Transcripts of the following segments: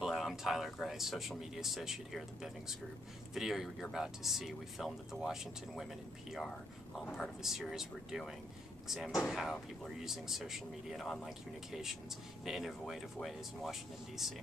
Hello, I'm Tyler Gray, social media associate here at the Bivings Group. The video you're about to see we filmed at the Washington Women in PR, um, part of a series we're doing, examining how people are using social media and online communications in innovative ways in Washington, D.C.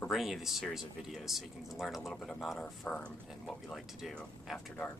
We're bringing you this series of videos so you can learn a little bit about our firm and what we like to do after dark.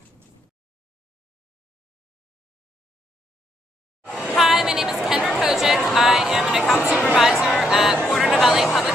Hi, my name is Kendra Kojcsich. I am an account supervisor at Porter Novelli Public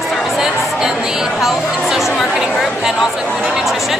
and also Food and Nutrition.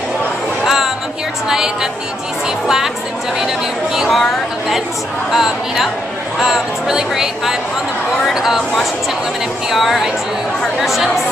Um, I'm here tonight at the DC Flacks and WWPR event uh, meetup. Um, it's really great. I'm on the board of Washington Women in PR. I do partnerships.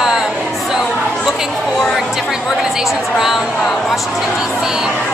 Um, so looking for different organizations around uh, Washington, D.C.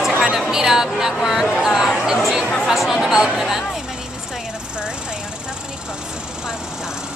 to kind of meet up, network, uh, and do professional development events. Hi, my name is Diana Firth. I own a company called Simplify with Di.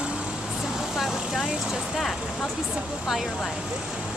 Di is just that. Help you simplify your life.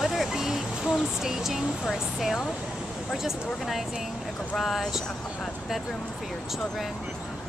Whether it be home staging for a sale or just organizing a garage, a, a bedroom for your children,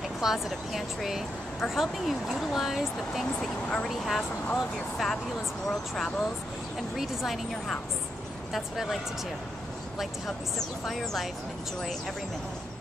a closet, a pantry, or helping you utilize the things that you already have from all of your fabulous world travels and redesigning your house. That's what I like to do. I like to help you simplify your life and enjoy every minute.